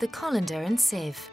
The colander and sieve.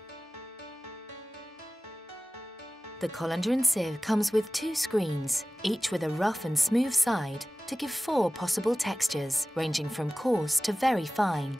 The colander and sieve comes with two screens, each with a rough and smooth side, to give four possible textures, ranging from coarse to very fine.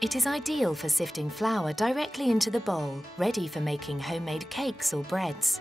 It is ideal for sifting flour directly into the bowl, ready for making homemade cakes or breads.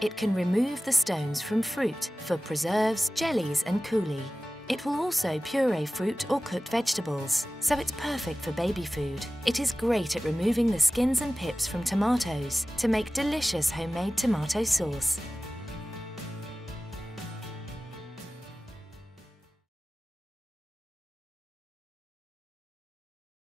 It can remove the stones from fruit for preserves, jellies and coulis. It will also puree fruit or cooked vegetables, so it's perfect for baby food. It is great at removing the skins and pips from tomatoes to make delicious homemade tomato sauce.